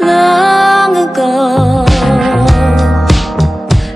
Long ago,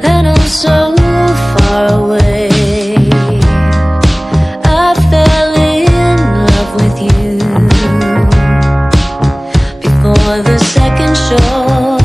and I'm so far away, I fell in love with you before the second show.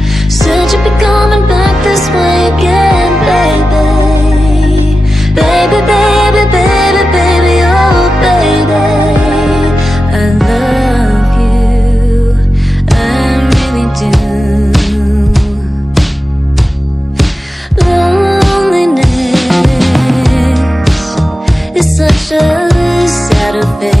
such a sad face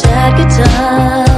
sad guitar